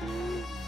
Bye.